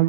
What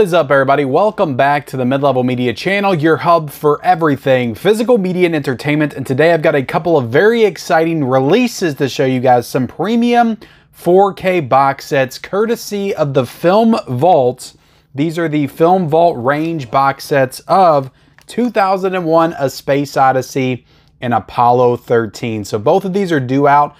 is up everybody? Welcome back to the Mid-Level Media channel, your hub for everything physical media and entertainment. And today I've got a couple of very exciting releases to show you guys some premium 4K box sets courtesy of the Film Vault. These are the Film Vault range box sets of 2001 A Space Odyssey and Apollo 13. So both of these are due out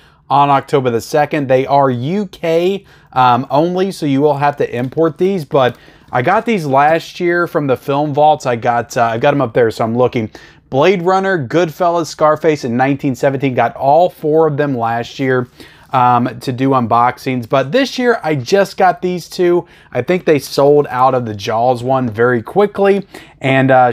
on October the 2nd. They are UK um, only, so you will have to import these, but I got these last year from the Film Vaults. I got uh, I got them up there, so I'm looking. Blade Runner, Goodfellas, Scarface in 1917. Got all four of them last year um, to do unboxings. But this year, I just got these two. I think they sold out of the Jaws one very quickly. And uh,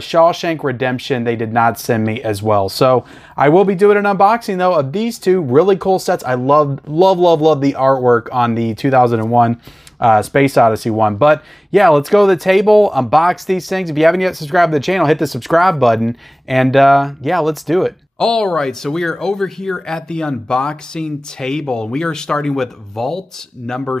Shawshank Redemption, they did not send me as well. So I will be doing an unboxing, though, of these two really cool sets. I love, love, love, love the artwork on the 2001 uh, Space Odyssey one. But yeah, let's go to the table, unbox these things. If you haven't yet subscribed to the channel, hit the subscribe button. And uh, yeah, let's do it. All right, so we are over here at the unboxing table. We are starting with Vault number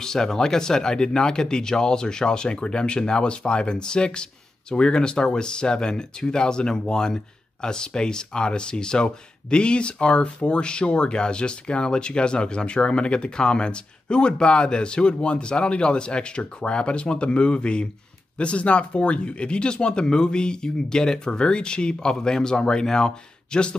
seven. Like I said, I did not get the Jaws or Shawshank Redemption. That was five and six. So we're going to start with seven, 2001, A Space Odyssey. So these are for sure, guys, just to kind of let you guys know, because I'm sure I'm going to get the comments. Who would buy this? Who would want this? I don't need all this extra crap. I just want the movie. This is not for you. If you just want the movie, you can get it for very cheap off of Amazon right now just the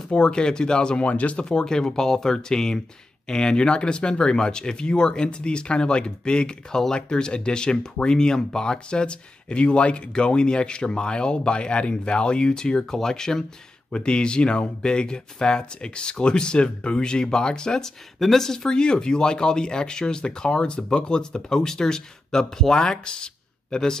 4K of 2001, just the 4K of Apollo 13, and you're not going to spend very much. If you are into these kind of like big collector's edition premium box sets, if you like going the extra mile by adding value to your collection with these, you know, big, fat, exclusive, bougie box sets, then this is for you. If you like all the extras, the cards, the booklets, the posters, the plaques that this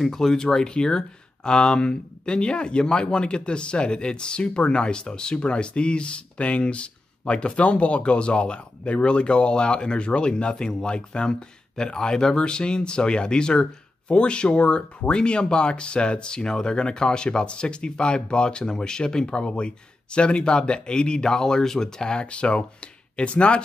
includes right here, um, then yeah, you might want to get this set. It, it's super nice though, super nice. These things, like the Film Vault goes all out. They really go all out and there's really nothing like them that I've ever seen. So yeah, these are for sure premium box sets. You know, they're going to cost you about 65 bucks and then with shipping probably 75 to $80 with tax. So it's not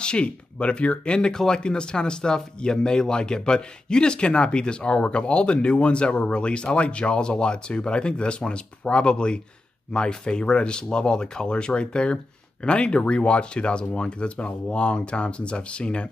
cheap, but if you're into collecting this kind of stuff, you may like it. But you just cannot beat this artwork. Of all the new ones that were released, I like Jaws a lot too, but I think this one is probably my favorite. I just love all the colors right there. And I need to rewatch 2001 because it's been a long time since I've seen it.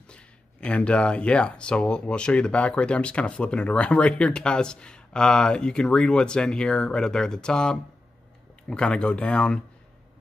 And uh, yeah, so we'll, we'll, show you the back right there. I'm just kind of flipping it around right here, guys. Uh, you can read what's in here right up there at the top. We'll kind of go down.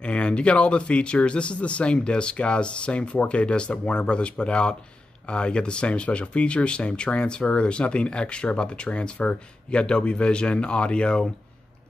And you got all the features. This is the same disc, guys, same 4K disc that Warner Brothers put out. Uh, you get the same special features, same transfer. There's nothing extra about the transfer. You got Dolby Vision, audio,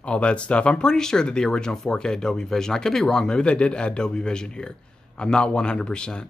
all that stuff. I'm pretty sure that the original 4K had Dolby Vision. I could be wrong. Maybe they did add Dolby Vision here. I'm not 100%.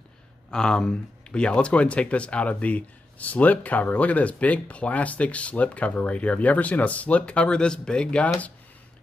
Um, but yeah, let's go ahead and take this out of the slip cover. Look at this big plastic slip cover right here. Have you ever seen a slip cover this big, guys?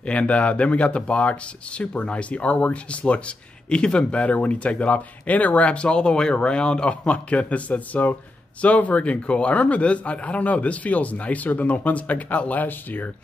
And uh, then we got the box, super nice. The artwork just looks even better when you take that off. And it wraps all the way around. Oh my goodness, that's so, so freaking cool. I remember this, I, I don't know, this feels nicer than the ones I got last year.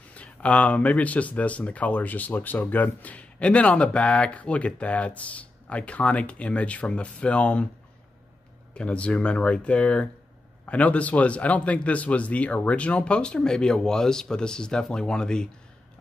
Um, maybe it's just this and the colors just look so good. And then on the back, look at that. Iconic image from the film. Kind of zoom in right there. I know this was, I don't think this was the original poster. Maybe it was, but this is definitely one of the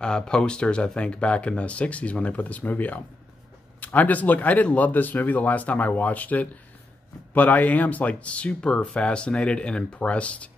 uh, posters, I think, back in the 60s when they put this movie out. I'm just, look, I didn't love this movie the last time I watched it, but I am like super fascinated and impressed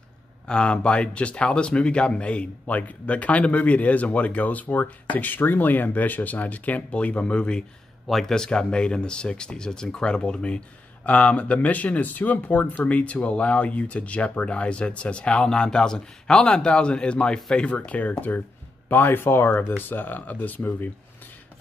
um, by just how this movie got made. Like the kind of movie it is and what it goes for. It's extremely ambitious, and I just can't believe a movie like this got made in the 60s. It's incredible to me. Um, the mission is too important for me to allow you to jeopardize it, says Hal 9000. Hal 9000 is my favorite character by far of this uh, of this movie.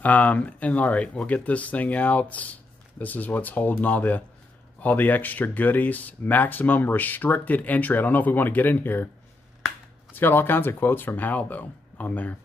Um, and all right, we'll get this thing out. This is what's holding all the all the extra goodies. Maximum restricted entry. I don't know if we want to get in here. It's got all kinds of quotes from Hal though on there,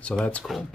so that's cool.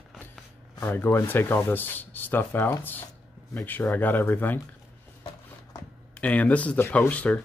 All right, go ahead and take all this stuff out. Make sure I got everything. And this is the poster.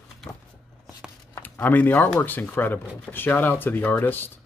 I mean, the artwork's incredible. Shout out to the artist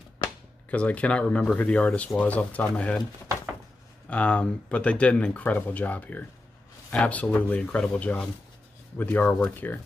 because I cannot remember who the artist was off the top of my head. Um, but they did an incredible job here. Absolutely incredible job with the artwork here.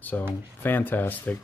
So fantastic.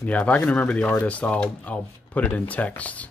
And yeah, if I can remember the artist, I'll I'll put it in text.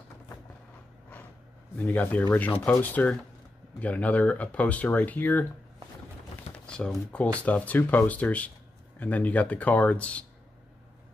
Then you got the original poster. You got another a poster right here. So cool stuff. Two posters. And then you got the cards.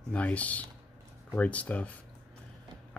Nice. Great stuff.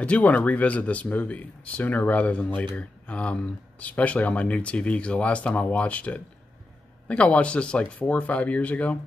I do want to revisit this movie sooner rather than later. Um, especially on my new TV because the last time I watched it, I think I watched this like four or five years ago.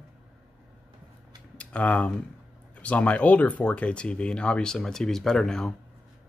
Um, it was on my older 4K TV, and obviously my TV's better now.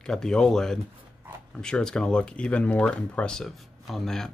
Got the OLED. I'm sure it's going to look even more impressive on that.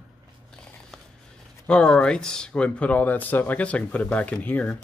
All right, go ahead and put all that stuff. I guess I can put it back in here.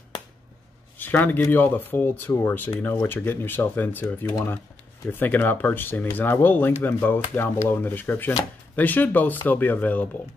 Just trying to give you all the full tour so you know what you're getting yourself into if you want to, you're thinking about purchasing these. And I will link them both down below in the description. They should both still be available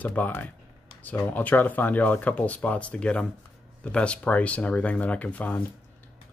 to buy. So I'll try to find y'all a couple spots to get them the best price and everything that I can find.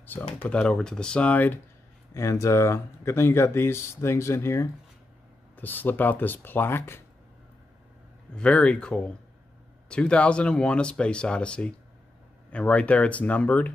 So put that over to the side. And uh, good thing you got these things in here to slip out this plaque. Very cool. 2001 A Space Odyssey. And right there it's numbered.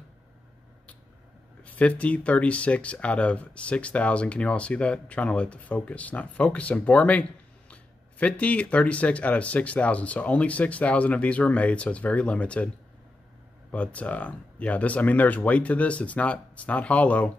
5036 out of 6,000. Can you all see that? I'm trying to let the focus. Not focus focusing for me. 5036 out of 6,000. So only 6,000 of these were made, so it's very limited. But uh, yeah, this I mean there's weight to this. It's not it's not hollow.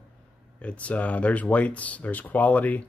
It's uh, there's weights, there's quality,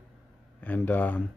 and um,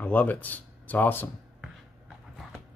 I love it. It's awesome.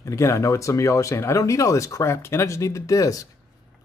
And again, I know what some of y'all are saying. I don't need all this crap. Can I just need the disc?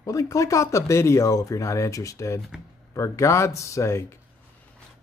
Well, then click off the video if you're not interested. For God's sake.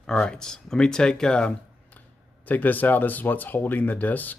All right, let me take um, take this out. This is what's holding the disc.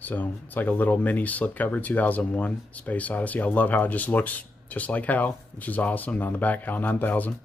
So it's like a little mini slipcover, 2001 Space Odyssey. I love how it just looks just like HAL, which is awesome. On the back, HAL 9000.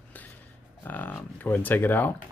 Um, go ahead and take it out.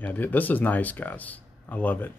Yeah, this is nice, guys. I love it.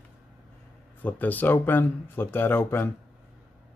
Flip this open, flip that open,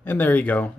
and there you go.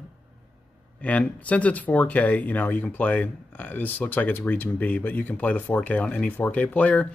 And since it's 4K, you know, you can play, uh, this looks like it's Region B, but you can play the 4K on any 4K player.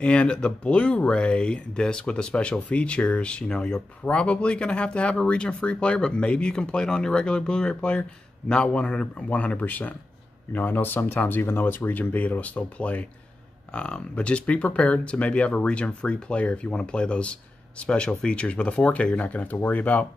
And the Blu-ray disc with the special features, you know, you're probably going to have to have a region-free player, but maybe you can play it on your regular Blu-ray player. Not 100, 100%. You know, I know sometimes even though it's region B, it'll still play. Um, but just be prepared to maybe have a region-free player if you want to play those special features. But the 4K, you're not going to have to worry about.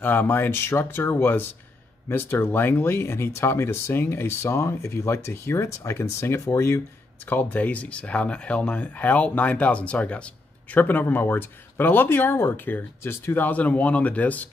Uh, my instructor was Mr. Langley, and he taught me to sing a song. If you'd like to hear it, I can sing it for you. It's called Daisies. HAL, HAL, 9, HAL 9000. Sorry, guys. Tripping over my words. But I love the artwork here. Just 2001 on the disc.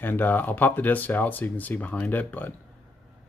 And uh, I'll pop the disc out so you can see behind it. But,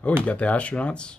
oh, you got the astronauts.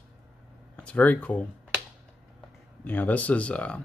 That's very cool. Yeah, this is, uh,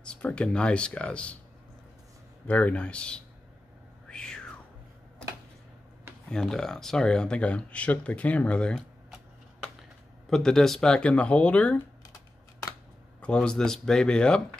it's freaking nice, guys. Very nice. And, uh, sorry, I think I shook the camera there. Put the disc back in the holder. Close this baby up.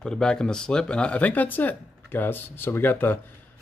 Put it back in the slip. And I, I think that's it, guys. So we got the,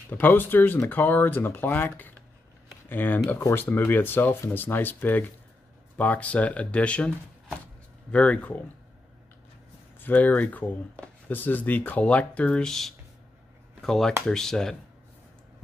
the posters and the cards and the plaque. And, of course, the movie itself in this nice big box set edition. Very cool. Very cool. This is the collector's collector set.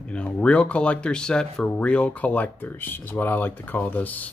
You know, real collector set for real collectors is what I like to call this.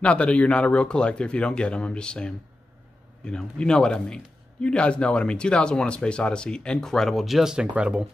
Not that you're not a real collector if you don't get them. I'm just saying you know, you know what I mean. You guys know what I mean. 2001: A Space Odyssey, incredible, just incredible.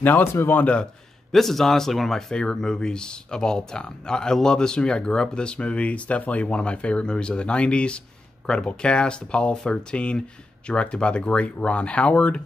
Now let's move on to. This is honestly one of my favorite movies of all time. I, I love this movie. I grew up with this movie. It's definitely one of my favorite movies of the 90s. Incredible cast. Apollo 13, directed by the great Ron Howard.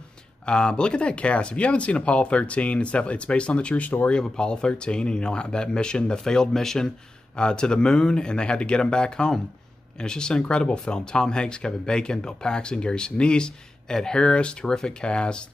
Uh, but look at that cast. If you haven't seen Apollo 13, it's definitely it's based on the true story of Apollo 13, and you know that mission, the failed mission uh, to the moon, and they had to get him back home. And it's just an incredible film. Tom Hanks, Kevin Bacon, Bill Paxton, Gary Sinise, Ed Harris, terrific cast.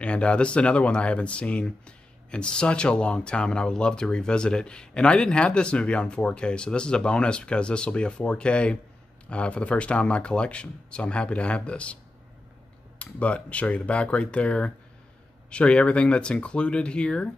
And uh, this is another one that I haven't seen in such a long time, and I would love to revisit it. And I didn't have this movie on 4K, so this is a bonus because this will be a 4K uh, for the first time in my collection. So I'm happy to have this. But show you the back right there. Show you everything that's included here.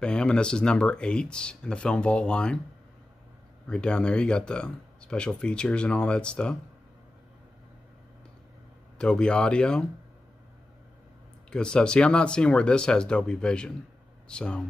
Bam, and this is number eight in the Film Vault line. Right down there, you got the special features and all that stuff. Dolby Audio. Good stuff. See, I'm not seeing where this has Dolby Vision. So,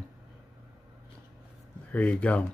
there you go.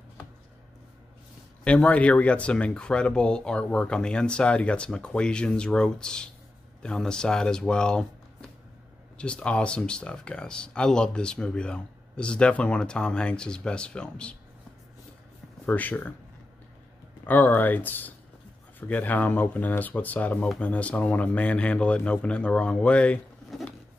And right here, we got some incredible artwork on the inside. You got some equations wrote down the side as well. Just awesome stuff, guys. I love this movie, though. This is definitely one of Tom Hanks' best films. For sure. All right. I forget how I'm opening this, what side I'm opening this. I don't want to manhandle it and open it in the wrong way.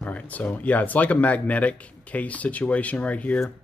All right, so yeah, it's like a magnetic case situation right here.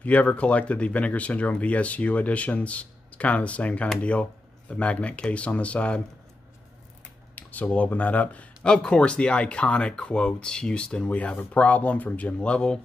If you ever collected the Vinegar Syndrome VSU editions, it's kind of the same kind of deal. The magnet case on the side. So we'll open that up. Of course, the iconic quotes, Houston, we have a problem from Jim Lovell.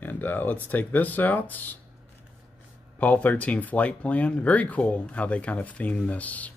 And uh, let's take this out. Apollo 13 flight plan. Very cool how they kind of theme this,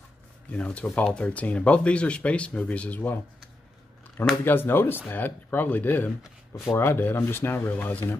you know, to Apollo 13. And both of these are space movies as well. I don't know if you guys noticed that. You probably did before I did. I'm just now realizing it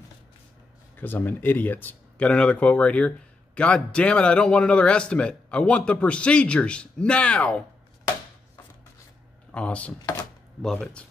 because I'm an idiot. Got another quote right here. God damn it, I don't want another estimate. I want the procedures now. Awesome. Love it.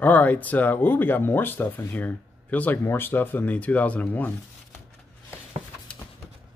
All right. Uh, ooh, we got more stuff in here. Feels like more stuff than the 2001.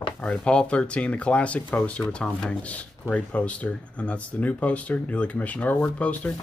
All right, Apollo 13, the classic poster with Tom Hanks. Great poster. And that's the new poster, newly commissioned artwork poster.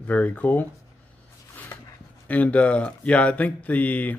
Very cool. And uh, yeah, I think the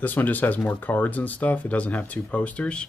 this one just has more cards and stuff. It doesn't have two posters.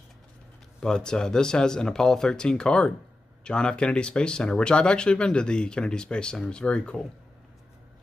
But uh, this has an Apollo 13 card. John F. Kennedy Space Center, which I've actually been to the Kennedy Space Center. It's very cool.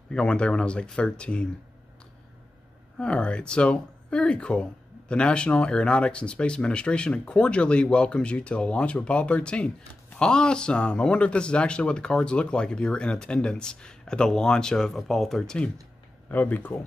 I think I went there when I was like 13. All right, so very cool. The National Aeronautics and Space Administration cordially welcomes you to the launch of Apollo 13. Awesome. I wonder if this is actually what the cards look like if you were in attendance at the launch of Apollo 13. That would be cool.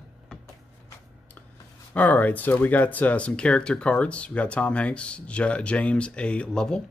All right, so we got uh, some character cards. We got Tom Hanks, J James A. Lovell.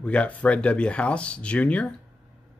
We got Fred W. Haise Jr.,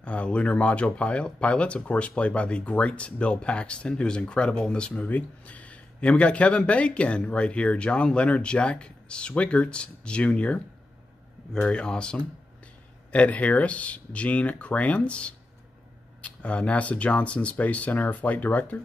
uh, lunar module pilot, pilots, of course, played by the great Bill Paxton, who's incredible in this movie. And we got Kevin Bacon right here, John Leonard Jack Swigert Jr., very awesome. Ed Harris, Gene Kranz, uh, NASA Johnson Space Center Flight Director.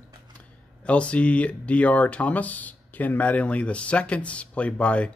LCDR Thomas, Ken Mattingly II, played by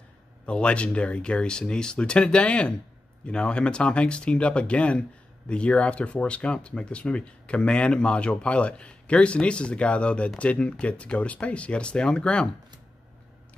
the legendary Gary Sinise. Lieutenant Dan, you know, him and Tom Hanks teamed up again the year after Forrest Gump to make this movie. Command Module Pilot. Gary Sinise is the guy, though, that didn't get to go to space. He had to stay on the ground.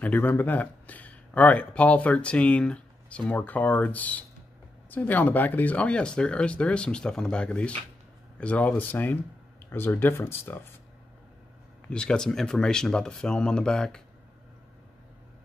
I do remember that. All right, Apollo 13, some more cards. Is anything on the back of these? Oh, yes, there is, there is some stuff on the back of these. Is it all the same? Or is there different stuff? You just got some information about the film on the back.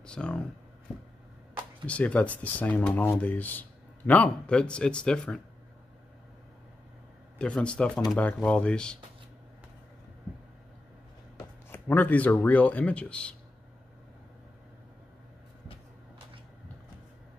So, let me see if that's the same on all these. No, that's it's different. Different stuff on the back of all these. wonder if these are real images.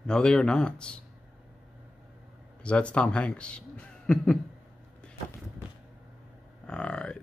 No, they are not. Because that's Tom Hanks. Alright.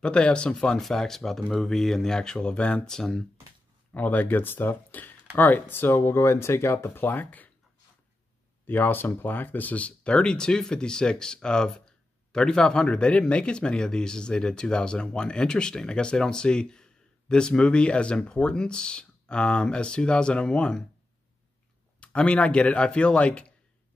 But they have some fun facts about the movie and the actual events and all that good stuff. Alright, so we'll go ahead and take out the plaque. The awesome plaque. This is 3256 of 3500. They didn't make as many of these as they did 2001. Interesting. I guess they don't see this movie as important um, as 2001. I mean, I get it. I feel like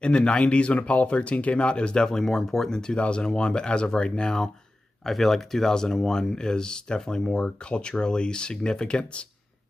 in the 90s when Apollo 13 came out, it was definitely more important than 2001. But as of right now, I feel like 2001 is definitely more culturally significant,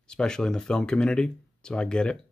especially in the film community. So I get it.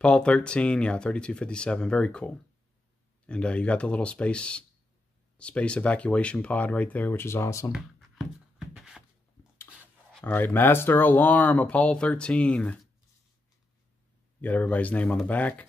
Apollo 13, yeah, 3257, very cool. And uh, you got the little space space evacuation pod right there, which is awesome. All right, Master Alarm, Apollo 13. You got everybody's name on the back.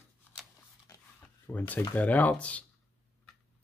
Go ahead and take that out.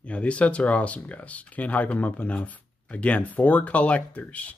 Yeah, these sets are awesome, guys. Can't hype them up enough. Again, for collectors.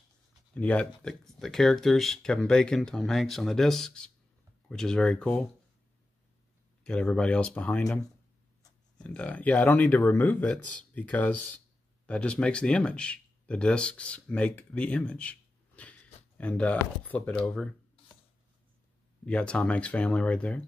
And you got the, the characters, Kevin Bacon, Tom Hanks on the discs, which is very cool. Got everybody else behind them. And uh, yeah, I don't need to remove it because that just makes the image. The discs make the image. And uh, flip it over. You got Tom Hanks' family right there.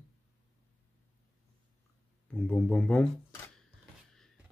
Boom, boom, boom, boom.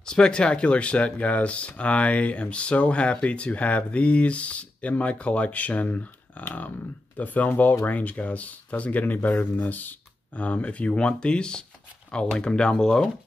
Spectacular set, guys. I am so happy to have these in my collection. Um, the Film Vault range, guys. Doesn't get any better than this. Um, if you want these, I'll link them down below.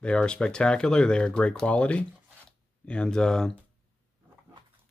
They are spectacular. They are great quality. And uh,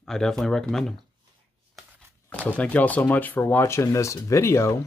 I definitely recommend them. So thank you all so much for watching this video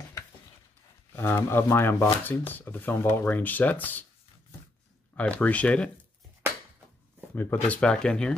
um, of my unboxings of the Film Vault range sets. I appreciate it. Let me put this back in here.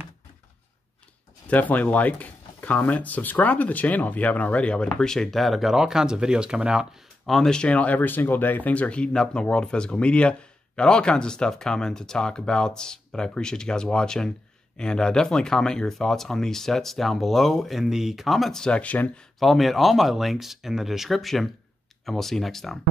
Definitely like, comment, subscribe to the channel if you haven't already. I would appreciate that. I've got all kinds of videos coming out on this channel every single day. Things are heating up in the world of physical media. Got all kinds of stuff coming to talk about, but I appreciate you guys watching. And uh, definitely comment your thoughts on these sets down below in the comments section. Follow me at all my links in the description, and we'll see you next time.